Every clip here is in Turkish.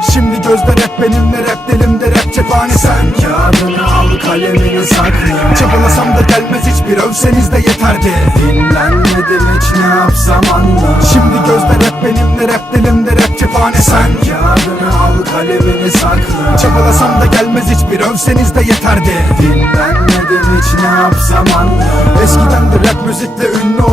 Şimdi gözde rap benimle rap dilimde rap cephane. Sen kağıdını al kalemini sakla. Çabalasam da gelmez hiçbir övseniz de yeterdi. Dinlenmedim hiç ne yapsam anla. Şimdi gözde rap benimle rap dilimde rap cephane. Sen kağıdını al kalemini sakla. Çabalasam da gelmez hiçbir övseniz de yeterdi. Dinlenmedim hiç ne yapsam anla. Eskiden de rap müzikle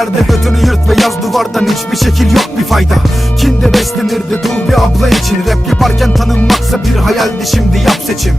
Şimdilerde götünü yırt ve yaz duvardan hiçbir şekil yok bir fayda. Kinde beslenirdi dul bir abla için. Rap yaparken tanınmaksa bir hayaldi şimdi yap seçim.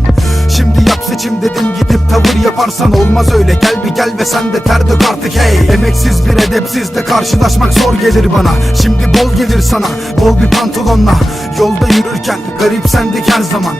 Şimdi yap seçim dedim gidip tavır yaparsan olmaz öyle. Gel bir gel ve sen de ter dök artık hey. Emeksiz bir edepsizle karşılaşmak zor gelir bana. Şimdi bol gelir sana bol bir pantolonla. Yolda yürürken garipsendik her zaman.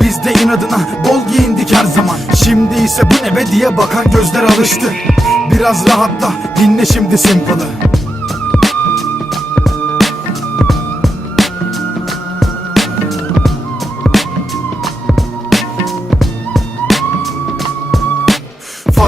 Biz de inadına bol giyindik her zaman. Şimdi ise bu ne be diye bakan gözler alıştı Biraz rahatla dinle şimdi Simple'ı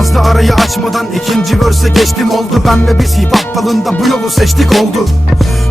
Fazla arayı açmadan ikinci verse geçtim oldu. Ben ve biz hip hop dalında bu yolu seçtik oldu.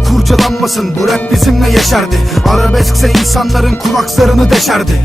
Kurcalanmasın bu rap bizimle yeşerdi. Arabeskse insanların kulaklarını deşerdi.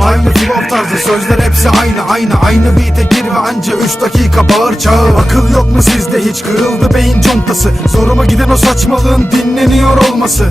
Aynı flow tarzı sözler hepsi aynı aynı Aynı beat'e gir ve anca 3 dakika bağır çağır. Akıl yok mu sizde? Hiç kırıldı beyin contası. Zoruma giden o saçmalığın dinleniyor olması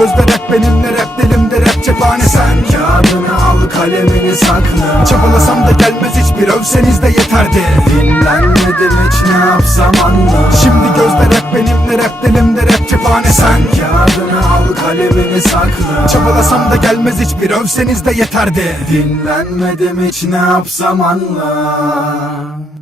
Gözde rap benimle rap dilimde rap cephane Sen. Kağıdını al kalemini sakla. Çabalasam da gelmez hiçbir övseniz de yeterdi. Dinlenmedim hiç ne yapsam anla Şimdi gözde rap benimle rap dilimde rap cephane Sen. Kağıdını al kalemini sakla. Çabalasam da gelmez hiçbir övseniz de yeterdi. Dinlenmedim hiç ne yapsam anla